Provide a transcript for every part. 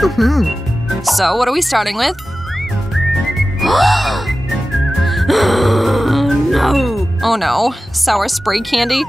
Mm-hmm. So, what are we starting with? no. Oh no, sour spray candy?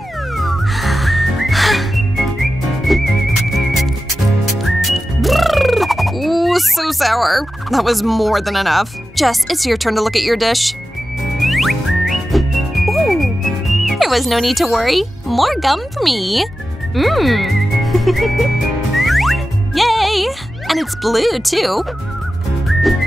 Ooh, so sour. That was more than enough. Jess, it's your turn to look at your dish. Ooh. There was no need to worry. More gum for me. Mmm. It's blue, too.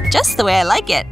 Just the way I like it.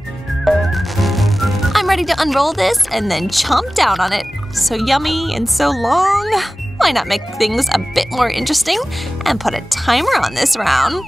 I'm ready to unroll this and then chomp down on it. So yummy and so long. Why not make things a bit more interesting and put a timer on this round?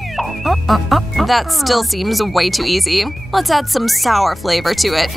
That still seems way too easy. Let's add some sour flavor to it.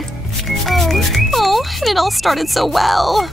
Oh, and it all started so well.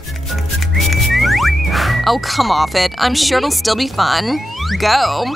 Oh, come off it. I'm sure it'll still be fun. Go.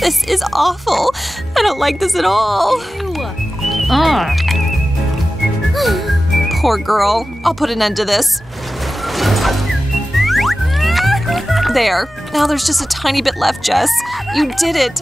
This is awful. I don't like this at all. Poor girl. I'll put an end to this. There. Now there's just a tiny bit left, Jess. You did it.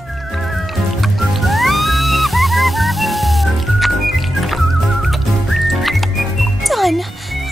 Done.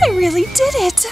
I really did it.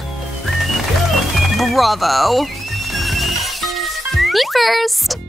Bravo. Me first.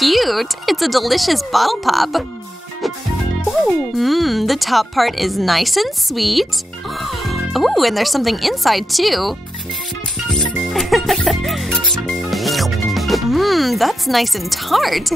Cute. It's a delicious bottle pop. Mmm, the top part is nice and sweet. Ooh, and there's something inside too. Mmm, that's nice and tart.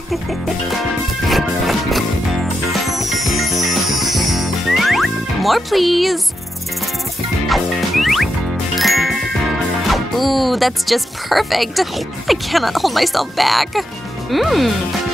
More, please. Ooh, that's just perfect. I cannot hold myself back. Mmm.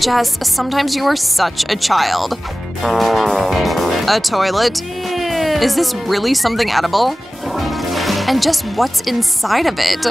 Jess, sometimes you are such a child. A toilet? Is this really something edible? And just what's inside of it?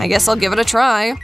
I guess I'll give it a try.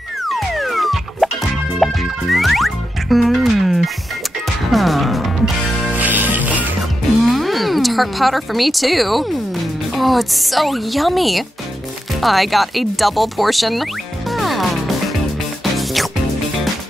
Mmm, tart powder for me too. Hmm. Oh, it's so yummy. I got a double portion. Ah.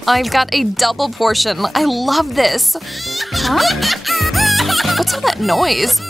I've got a double portion. I love this. What's all that noise?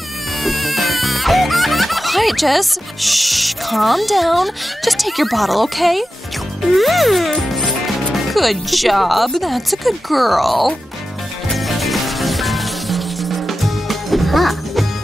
Quiet, Jess. Shh, calm down. Just take your bottle, okay? Mm. Good job. That's a good girl.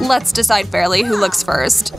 Let's decide fairly who looks first.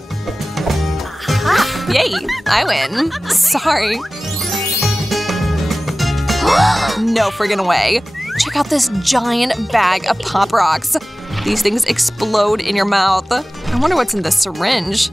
Yay, I win. Sorry. no friggin' way. Check out this giant bag of Pop Rocks. These things explode in your mouth. I wonder what's in the syringe.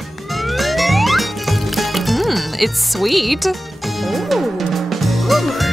Mmm, it's sweet.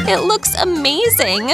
It looks amazing.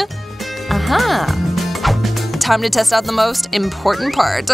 Aha. Time to test out the most important part.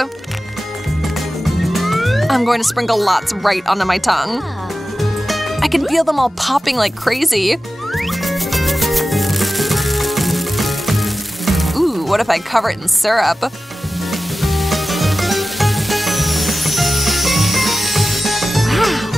I'm going to sprinkle lots right onto my tongue. I can feel them all popping like crazy. Ooh, what if I cover it in syrup?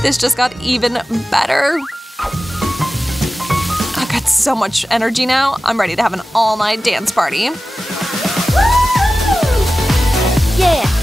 This just got even better. I've got so much energy now. I'm ready to have an all-night dance party. Yeah.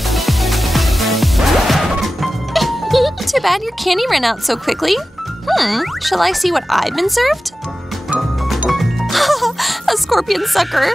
Too bad your candy ran out so quickly. Hmm, shall I see what I've been served? A scorpion sucker.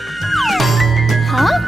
Huh?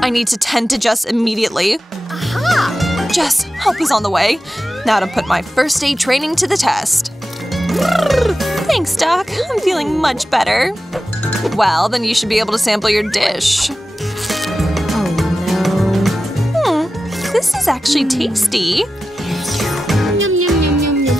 I need to tend to Jess immediately. Aha. Jess, help is on the way. Now to put my first aid training to the test. Thanks, Doc. I'm feeling much better. Well, then you should be able to sample your dish. This is actually tasty. Yum yum yum yum yum.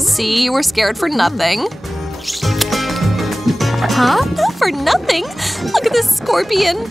See, you were scared for nothing. Huh? Not for nothing. Look at this scorpion.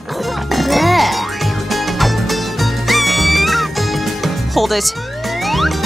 Hold it.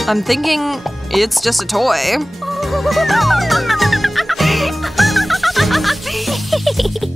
I'm thinking it's just a toy.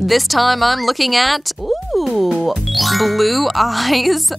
This time I'm looking at Ooh. Blue eyes.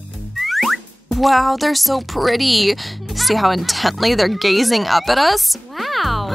Wow, they're so pretty. See how intently they're gazing up at us? Wow.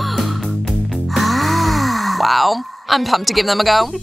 Wow, I'm pumped to give them a go.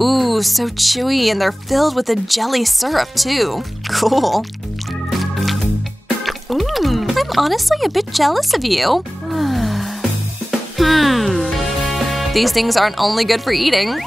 Ooh, so chewy, and they're filled with a jelly syrup, too. Cool. Mmm, I'm honestly a bit jealous of you. Hmm. These things aren't only good for eating.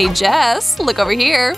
Hey, Jess, look over here.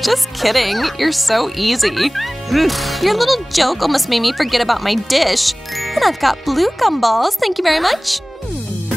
Just kidding, you're so easy. Hmm. Your little joke almost made me forget about my dish. And I've got blue gumballs, thank you very much. Hmm.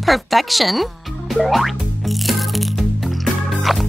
Perfection.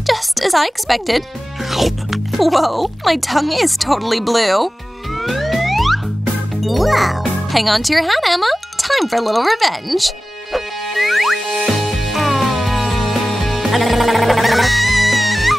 Just as I expected. Whoa, my tongue is totally blue. Wow. Hang on to your hat, Emma. Time for a little revenge.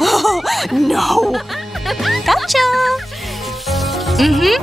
Oh, no. Gotcha. Mm-hmm.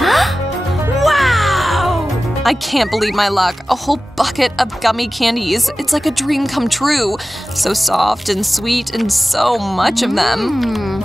wow. I can't believe my luck. A whole bucket of gummy candies. It's like a dream come true. So soft and sweet and so much of them.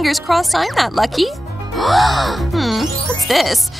Fingers crossed I'm that lucky. hmm, what's this?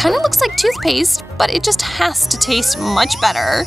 Kinda looks like toothpaste, but it just has to taste much better.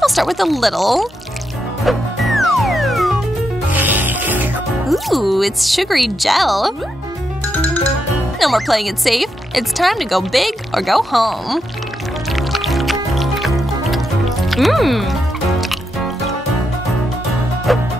I'll start with a little. Ooh, it's sugary gel. No more playing it safe. It's time to go big or go home. Mmm.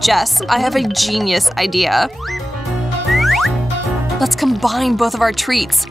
Jess, I have a genius idea. Let's combine both of our treats.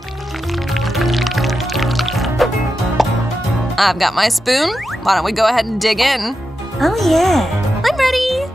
I've got my spoon. Why don't we go ahead and dig in? Oh yeah. I'm ready.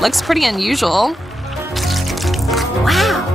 Looks pretty unusual. Wow.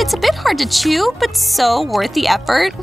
It's a bit hard to chew, but so worth the effort.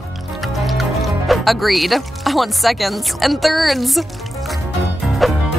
Agreed. I want seconds and thirds.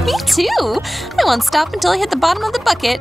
Me too. I won't stop until I hit the bottom of the bucket.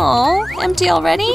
Oh, empty already?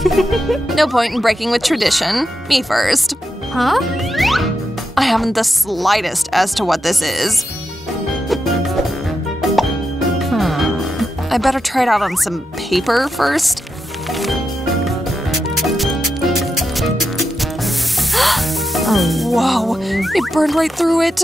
no point in breaking with tradition. Me first. Huh? I haven't the slightest as to what this is. I better try it out on some paper first. Oh. Whoa, it burned right through it.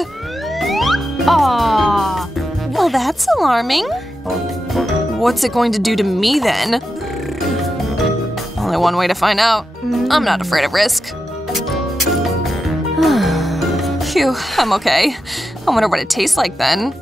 Aw. Well, that's alarming. What's it going to do to me then? Only one way to find out. I'm not afraid of risk. Phew, I'm okay. I wonder what it tastes like then.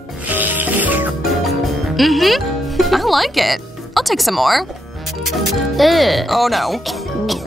Mm-hmm. I like it. I'll take some more. Ugh. Oh no.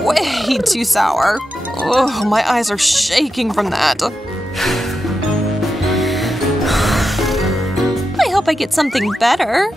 Way too sour. Oh, my eyes are shaking from that. I hope I get something better.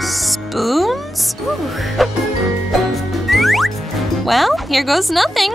Spoons? Well, here goes nothing.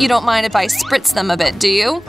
You don't mind if I spritz them a bit, do you?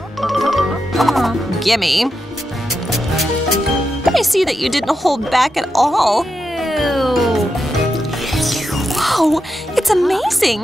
Gimme. I see that you didn't hold back at all. Ew. Whoa, it's amazing.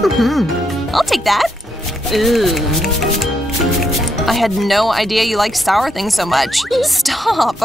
Mm -hmm. I'll take that. Ooh. I had no idea you like sour things so much. Stop.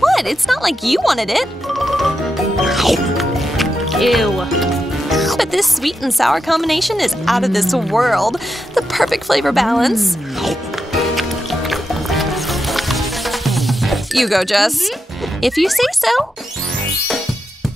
What? It's not like you wanted it. Ew. But this sweet and sour combination is out of this world. The perfect flavor balance. You go, Jess. If you say so.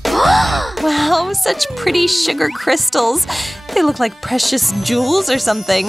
wow, such pretty sugar crystals. They look like precious jewels or something.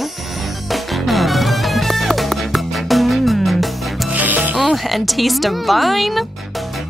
Mm, and taste divine.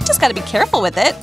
Just gotta be careful with it.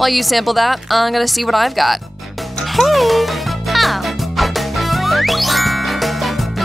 While you sample that, I'm gonna see what I've got. Hey! Oh.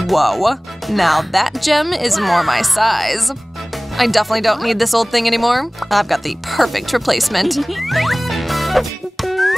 Whoa. Now that gem is more my size. I definitely don't need this old thing anymore. I've got the perfect replacement.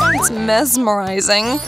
it's mesmerizing.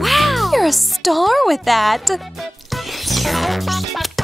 Wow! You're a star with that!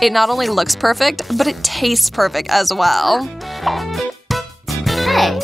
It not only looks perfect, but it tastes perfect as well. Hey.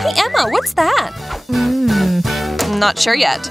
Hey, Emma, what's that? Mmm. Not sure yet.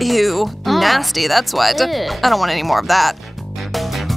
Ew, ah, nasty, that's what. Ew. I don't want any more of that.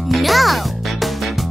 No.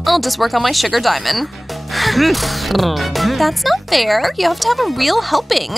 I'll just work on my sugar diamond. That's not fair. You have to have a real helping.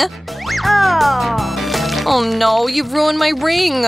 Oh. Oh no, you've ruined my ring.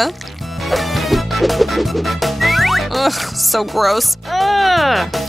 Ugh, so gross. Ugh.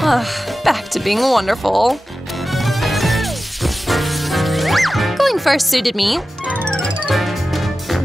Ugh, back to being wonderful. Going first suited me,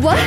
What?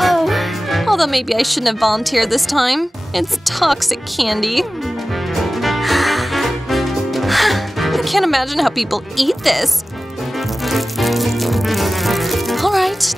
Oh. although maybe I shouldn't have volunteered this time. It's toxic candy. I can't imagine how people eat this.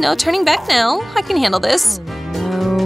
No turning back now. I can handle this. No.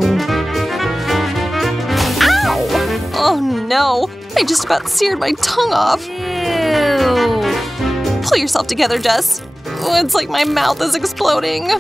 Oh no! I just about seared my tongue off. Ew. Pull yourself together, Jess. Oh, it's like my mouth is exploding.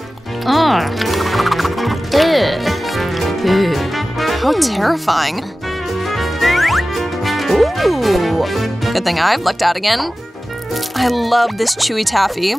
Ah. Ugh. Ew. How terrifying. Ooh. Good thing I've lucked out again. I love this chewy taffy.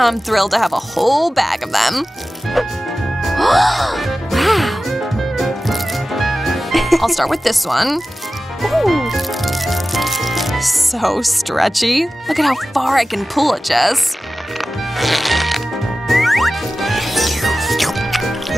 I'm thrilled to have a whole bag of them. Wow. I'll start with this one. Ooh. So stretchy. Look at how far I can pull it, Jess.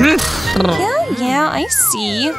Yeah, yeah, I see.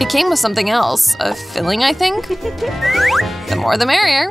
It came with something else. A filling, I think? The more the merrier.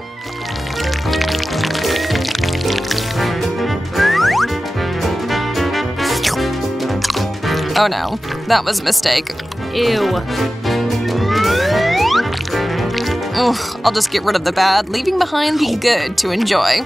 Oh no, that was a mistake. Ew. Ugh, I'll just get rid of the bad, leaving behind the good to enjoy.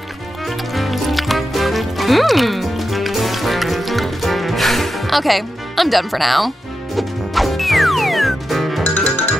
Mmm. Okay, I'm done for now.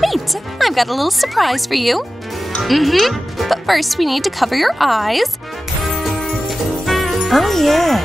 Wait, I've got a little surprise for you. Mm-hmm. But first, we need to cover your eyes. Oh yeah.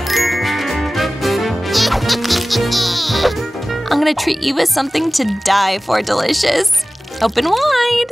I'm gonna treat you with something to die for delicious. Open wide.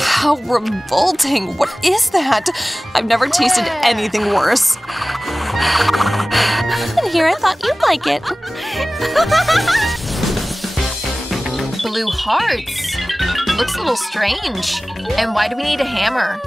How revolting! What is that? I've never tasted anything worse. And here I thought you'd like it. Blue hearts. Looks a little strange. And why do we need a hammer?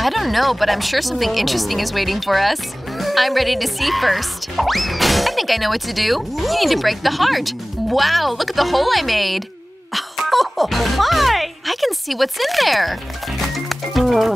I don't know, but I'm sure something interesting is waiting for us. I'm ready to see first. I think I know what to do. You need to break the heart. Wow, look at the hole I made. Oh my. I can see what's in there.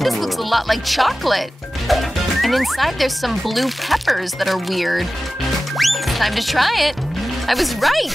This looks a lot like chocolate. And inside there's some blue peppers that are weird. Time to try it. I was right.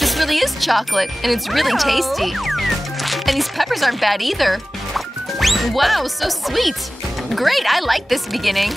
This really is chocolate, and it's really tasty. And these peppers aren't bad either. Wow, so sweet. Great, I like this beginning.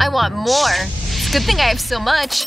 I want more. It's a good thing I have so much.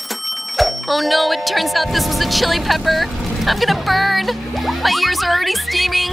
Oh no, it turns out this was a chili pepper. I'm gonna burn. My ears are already steaming.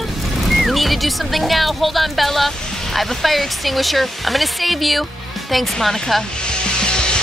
We need to do something now. Hold on, Bella. I have a fire extinguisher. I'm gonna save you. Thanks, Monica.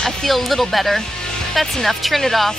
I feel a little better. That's enough. Turn it off.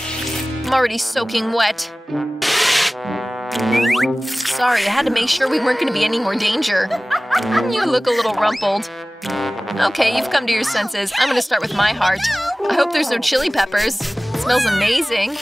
I'm already soaking wet. Sorry, I had to make sure we weren't gonna be any more danger. You look a little rumpled. Okay, you've come to your senses. I'm gonna start with my heart. I hope there's no chili peppers. It smells amazing.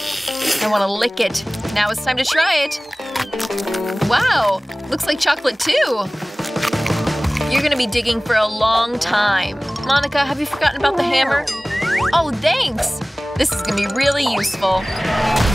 I want to lick it. Now it's time to try it. Wow, looks like chocolate too. You're gonna be digging for a long time. Monica, have you forgotten about the hammer? Oh, thanks! This is gonna be really useful.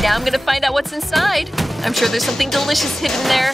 Now I'm gonna find out what's inside. I'm sure there's something delicious hidden there.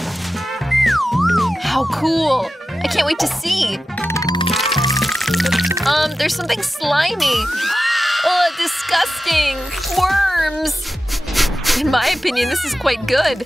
How cool! I can't wait to see. Um, there's something slimy. Oh, disgusting! Worms! In my opinion, this is quite good.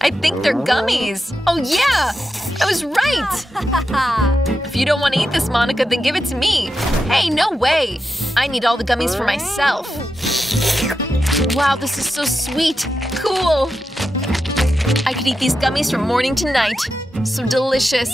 I think they're gummies. Oh yeah! I was right! if you don't want to eat this, Monica, then give it to me. Hey, no way! I need all the gummies for myself. Wow, this is so sweet. Cool. I could eat these gummies from morning to night. So delicious.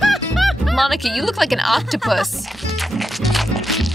Monica, you look like an octopus.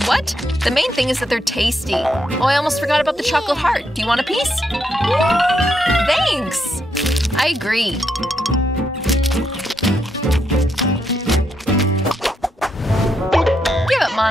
What? The main thing is that they're tasty. Oh, I almost forgot about the chocolate heart. Do you want a piece? Thanks! I agree.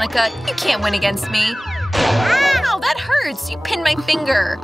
Monica. You can't win against me. Ow, that hurts. You pinned my finger.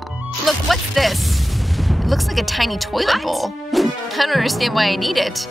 Look, what's this? It looks like a tiny toilet bowl. I don't understand why I need it.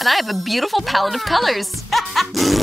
And I have a beautiful palette of colors.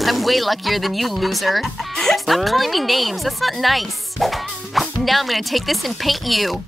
I'm way luckier than you, loser. Stop calling me names. That's not nice. Now I'm gonna take this and paint you.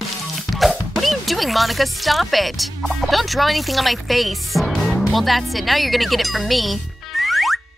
What are you doing, Monica? Stop it. Don't draw anything on my face. Well, that's it. Now you're gonna get it from me.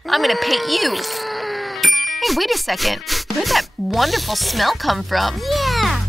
I'm gonna paint you. Hey, wait a second. Where'd that wonderful smell come from? Yeah.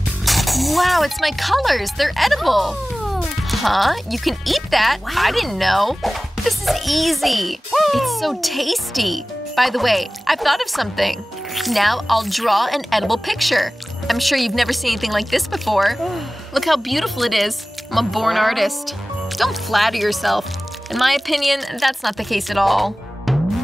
Wow, it's my colors. They're edible. Oh. Huh? You can eat that? Wow. I didn't know. This is easy. It's so tasty. By the way, I've thought of something. Now I'll draw an edible picture. I'm sure you've never seen anything like this before. Look how beautiful it is. I'm a born artist. Don't flatter yourself. In my opinion, that's not the case at all.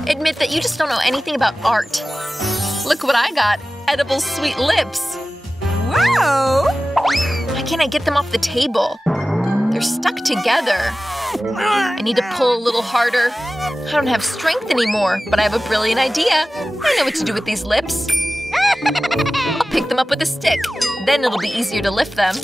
Admit that you just don't know anything about art. Look what I got. Edible sweet lips. Whoa. Why can't I get them off the table? They're stuck together. I need to pull a little harder. I don't have strength anymore, but I have a brilliant idea. I know what to do with these lips. I'll pick them up with a stick. Then it'll be easier to lift them.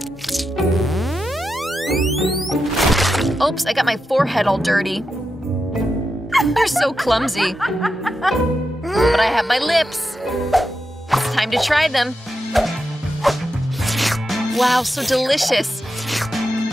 Oops, I got my forehead all dirty. They're so clumsy. But I have my lips. It's time to try them. Wow, so delicious.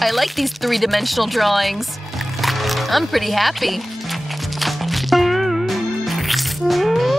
I like these three-dimensional drawings. I'm pretty happy.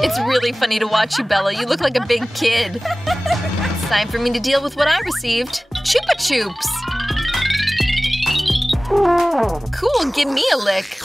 It's really funny to watch you, Bella. You look like a big kid. It's time for me to deal with what I received. Chupa Chups! Cool, give me a lick.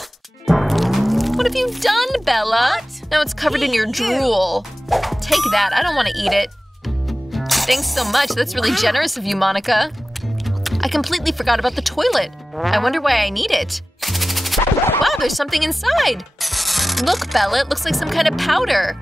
What have you done, Bella? Now it's covered in your drool. Take that, I don't want to eat it. Thanks so much, that's really generous of you, Monica. I completely forgot about the toilet. I wonder why I need it. Wow, there's something inside. Look, Bella, it looks like some kind of powder.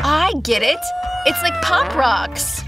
I get it. It's like Pop Rocks.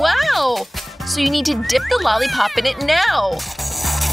Wow! So you need to dip the lollipop in it now.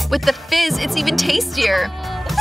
With the fizz, it's even tastier.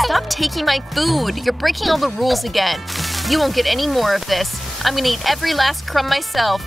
Stop taking my food. You're breaking all the rules again. You won't get any more of this. I'm gonna eat every last crumb myself.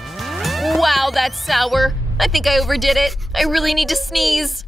Wow, that's sour. I think I overdid it. I really need to sneeze.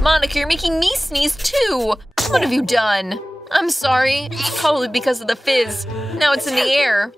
Monica, you're making me sneeze too. What have you done? I'm sorry. It's probably because of the fizz. Now it's in the air.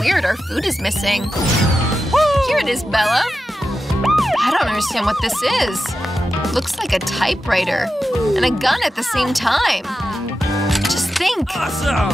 Weird, our food is missing. Here it is, Bella. I don't understand what this is. Looks like a typewriter and a gun at the same time. Just think.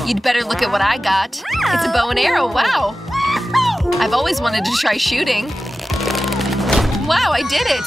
You'd better look at what I got. It's a bow and arrow, wow. I've always wanted to try shooting. Wow, I did it.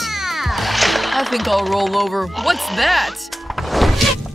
I think I'll roll over. What's that?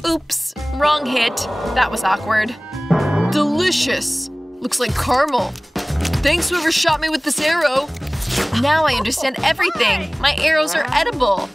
Oops, wrong hit. That was awkward. Delicious. Looks like caramel. Thanks whoever shot me with this arrow. Now I understand everything. My arrows are edible.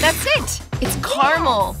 That's it. It's caramel.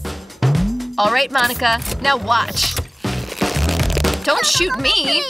All right, Monica. Now watch. Don't shoot me.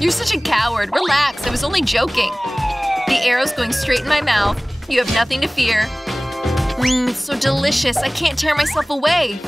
You're such a coward. Relax. I was only joking. The arrow's going straight in my mouth. You have nothing to fear. Mmm, so delicious. I can't tear myself away.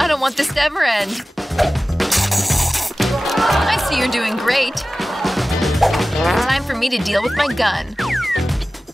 I don't want this to ever end. I see you're doing great. Time for me to deal with my gun.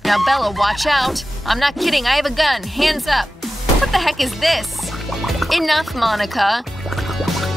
Now, Bella, watch out. I'm not kidding. I have a gun. Hands up. What the heck is this? Enough, Monica.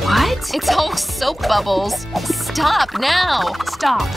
What? It's all soap bubbles. Stop now. Stop.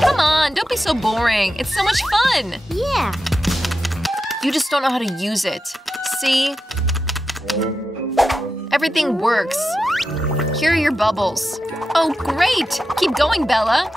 Come on, don't be so boring. It's so much fun. Yeah. You just don't know how to use it. See? Everything works. Here are your bubbles. Oh, great! Keep going, Bella.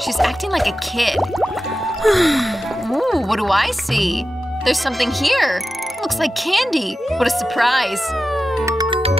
She's acting like a kid. Ooh, what do I see? There's something here. Looks like candy. What a surprise.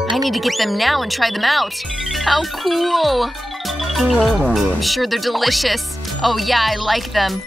I need to get them now and try them out. How cool! I'm sure they're delicious. Oh yeah, I like them.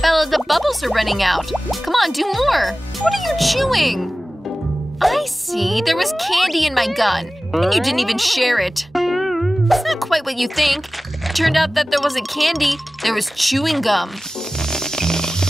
Bella, the bubbles are running out. Come on, do more. What are you chewing? I see. There was candy in my gun, and you didn't even share it. It's not quite what you think. Turned out that there wasn't candy, there was chewing gum.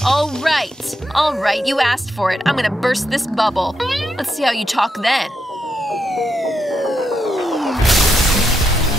All right, all right, you asked for it. I'm gonna burst this bubble. Let's see how you talk then.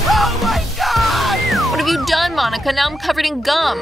Oh my god! What have you done, Monica? Now I'm covered in gum.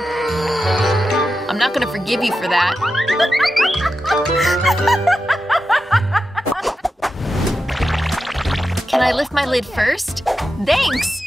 I'm not gonna forgive you for that. Can I lift my lid first? Thanks!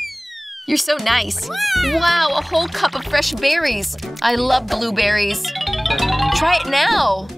You're so nice. Wow, a whole cup of fresh berries. I love blueberries. Try it now.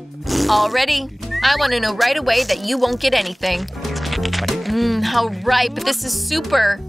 Already? I want to know right away that you won't get anything. Mmm, how ripe. But this is super.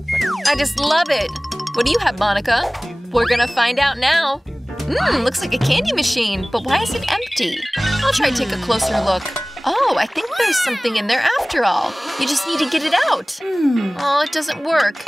I just love it. What do you have, Monica? We're gonna find out now. Mmm, looks like a candy machine, but why is it empty? I'll try to take a closer look. Oh, I think there's something in there after all. You just need to get it out. Oh, it doesn't work.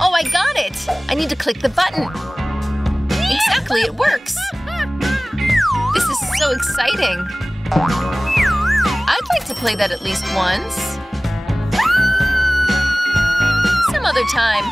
Oh, I got it! I need to click the button. Exactly, it works. This is so exciting. I'd like to play that at least once. Some other time.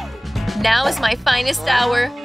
Now is my finest hour.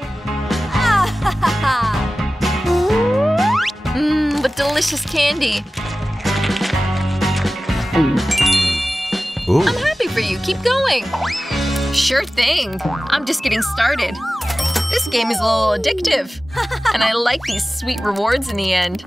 Mmm, with delicious candy. I'm happy for you. Keep going. Sure thing. I'm just getting started. This game is a little addictive. and I like these sweet rewards in the end.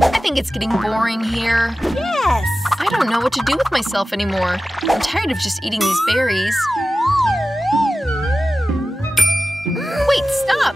I think it's getting boring here. Yes! I don't know what to do with myself anymore. I'm tired of just eating these berries. Wait, stop!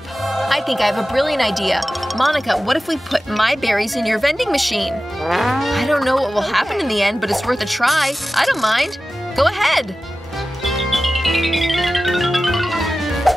I think I have a brilliant idea. Monica, what if we put my berries in your vending machine? I don't know what will happen in the end, but it's worth a try. I don't mind. Go ahead.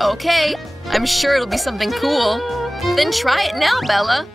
Okay, I'm sure it'll be something cool. Then try it now, Bella.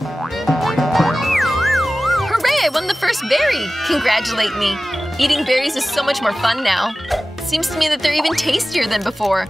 Hooray, I won the first berry! Congratulate me. Eating berries is so much more fun now. Seems to me that they're even tastier than before.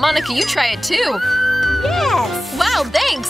Monica, you try it too. Yes! Wow, thanks!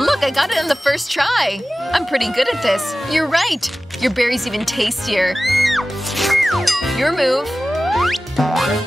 Look, I got it on the first try. I'm pretty good at this. You're right. Your berry's even tastier. Your move.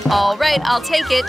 All right, I'll take it.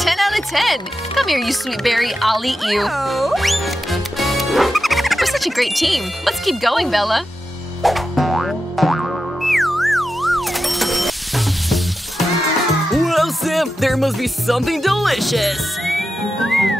10 out of 10. Come here, you sweet berry. I'll eat you. We're such a great team. Let's keep going, Bella. Well, Sam, there must be something delicious.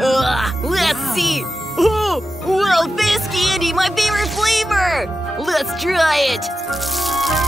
Ugh, let's see. Oh, well, this candy, my favorite flavor. Let's try it.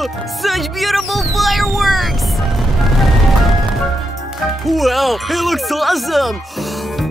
Such beautiful fireworks. Wow, it looks awesome.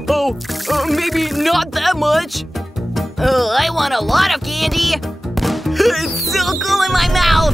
Oh, uh, maybe not that much. Oh, I want a lot of candy. It's so cool in my mouth.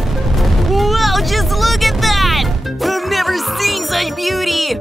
Wow, just look at that! I've never seen such beauty!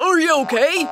Are you okay?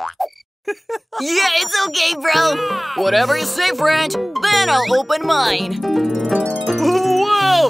yeah, it's okay, bro. Whatever you say, friend. Then I'll open mine.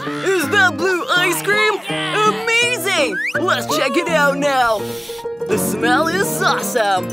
Is that blue ice cream? Amazing! Let's check it out now. The smell is awesome.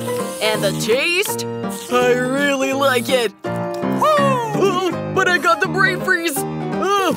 And the taste? I really like it. Oh, but I got the brain freeze. Oh.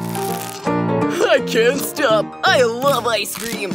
I can't stop. I love ice cream.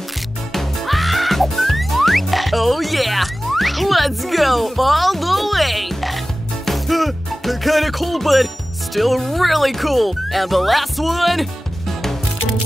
Oh yeah. Let's go all the way. They're kind of cool, but still really cool. And the last one.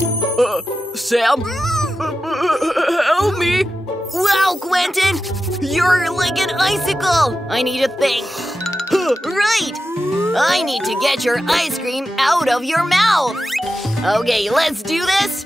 Uh, Sam? Help me. Wow, Quentin. You're like an icicle. I need a thing. right. I need to get your ice cream out of your mouth. Okay, let's do this.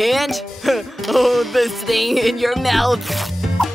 And, oh, this thing in your mouth.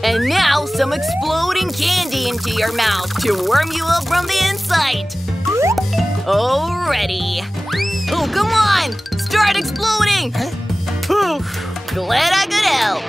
And now some exploding candy into your mouth to warm you up from the inside. Already. Oh, come on! Start exploding! Oh, glad I could help.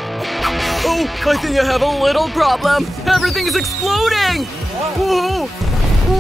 Oh, I think I have a little problem. Everything's exploding. Whoa.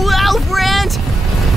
Wow, friend!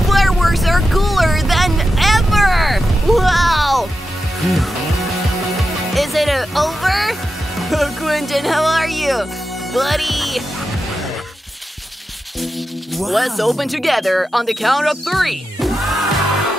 Fireworks are cooler than ever! Wow! Is it uh, over? Oh, Quentin, how are you? Buddy! Let's open together on the count of three.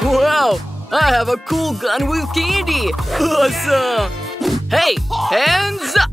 Wow, I have a cool gun with candy. Awesome. Hey, hands up.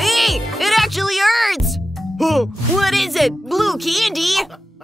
Hey, it actually hurts! Oh, What is it? Blue candy?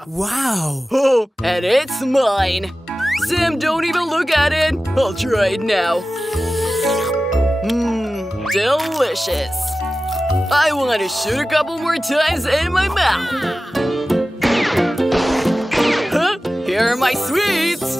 Wow! oh, and it's mine. Sam, don't even look at it. I'll try it now. Mmm, delicious. I want to shoot a couple more times in my mouth. Huh? Here are my sweets.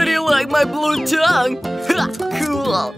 Yummy. How do you like my blue tongue? cool.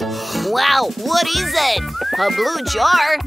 Wow, what is it? A blue jar?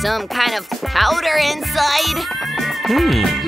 Some kind of powder inside? Hmm.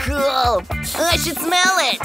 Cool. I should smell it.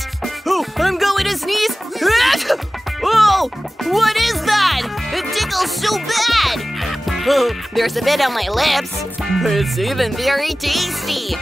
Oh, I'm going to sneeze. Oh, what is that? It tickles so bad. Oh, there's a bit on my lips. It's even Very tasty.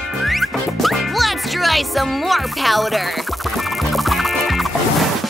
Try some more powder.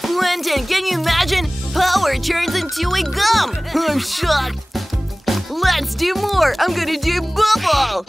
Quentin, can you imagine? Power turns into a gum. I'm shocked. Let's do more. I'm gonna do bubble.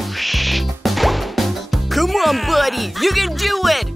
Come on, buddy. You can do it.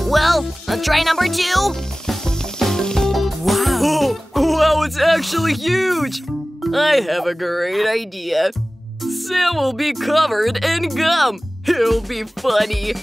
Well, I'll try number two. Wow! Oh, wow, it's actually huge. I have a great idea. Sam will be covered in gum. It'll be funny.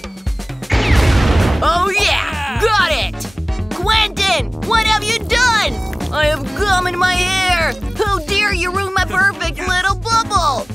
Oh yeah, got it. Quentin, what have you done? I have gum in my hair. How dare you ruin my perfect little bubble?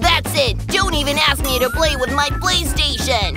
That's it. Don't even ask me to play with my PlayStation.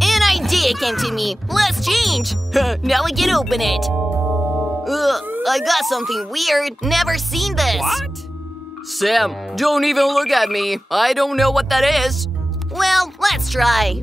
An idea came to me. Let's change. now I can open it. Ugh, I got something weird. Never seen this. What? Sam, don't even look at me. I don't know what that is. Well, let's try.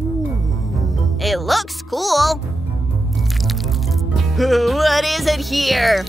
It looks cool. what is it here?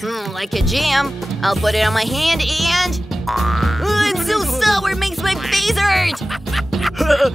Hmm, like a jam. I'll put it on my hand and. Oh, it's so sour, it makes my face hurt.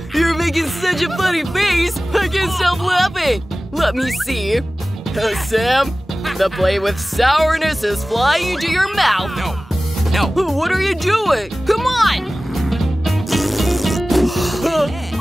You're making such a funny face. I can't stop laughing. Let me see. Uh, Sam, the blade with sourness is flying into your mouth. No! No! What are you doing? Come on!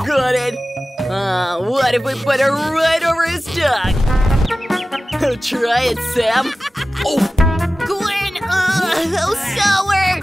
Got it. Uh, what if we put it right over his tongue? Try it, Sam. Oh, Gwen, ugh, how sour.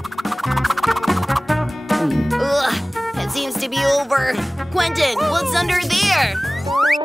Ugh, it seems to be over. Quentin, what's under there?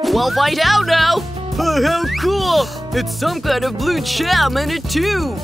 we'll find out now. Uh, how cool! It's some kind of blue jam in a tube.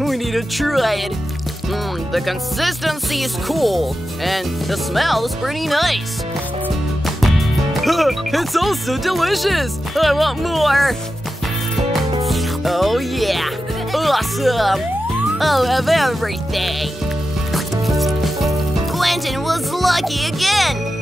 We need to try it. Mmm, the consistency is cool, and the smell is pretty nice. It's also delicious. I want more. Oh yeah, awesome! I'll have everything. Quentin was lucky again.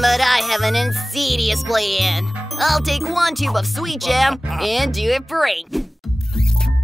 But I have an insidious plan. I'll take one tube of sweet jam and do a prank.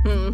Hmm.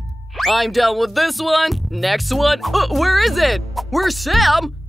I'm done with this one. Next one. Uh, where is it? Where's Sam?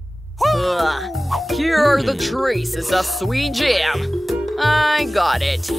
Here are the traces of sweet jam. I got it.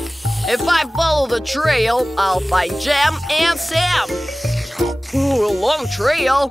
If I follow the trail, I'll find Jam and Sam. Ooh, a long trail.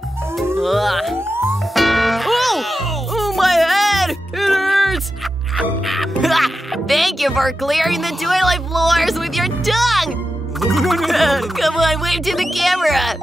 Oh! Oh, my head! It hurts! Thank you for clearing the toilet floors with your tongue! Come on, wave to the camera!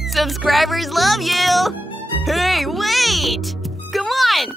Subscribers love you! Hey, wait! On!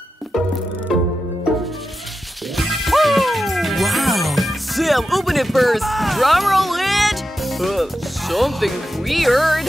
Wow! Sam, open it first! Drum roll it! Uh, something weird.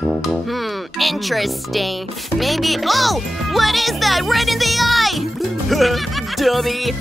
Hmm, interesting. Maybe. Oh! What is that? Right in the eye! Dummy!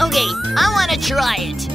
Okay, I want to try it.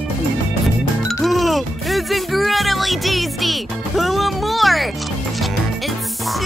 Oh, It's incredibly tasty! I want more!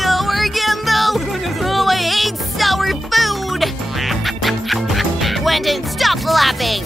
Sour again, though! Oh, I hate sour food! Quentin, stop laughing!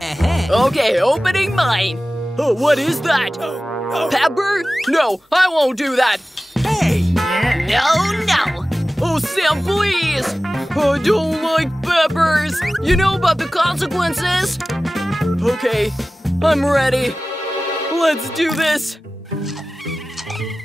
Uh-huh. Okay, opening mine. Oh, what is that? Oh, oh. Pepper? No, I won't do that. Hey! No, no. Oh, Sam, please! I don't like peppers! You know about the consequences? Okay, I'm ready. Let's do this.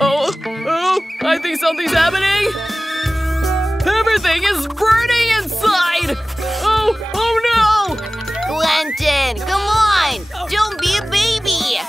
Oh, oh, I think something's happening! Everything is burning inside! Oh, oh no! Quentin, come on. Don't be a baby.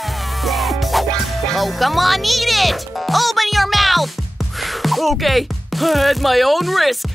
Oh, come on, eat it. Open your mouth. Okay, at my own risk.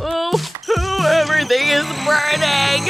Oh, oh, everything is burning!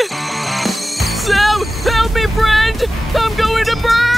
Sam, help me, friend! I'm going to burn!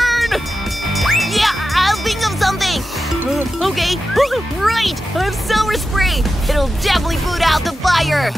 Okay, right. I have sour spray. It'll definitely put out the fire.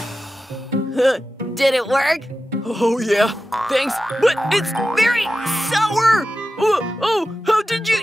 Did it work? Oh, yeah, thanks, but it's very sour! Oh, oh, how did you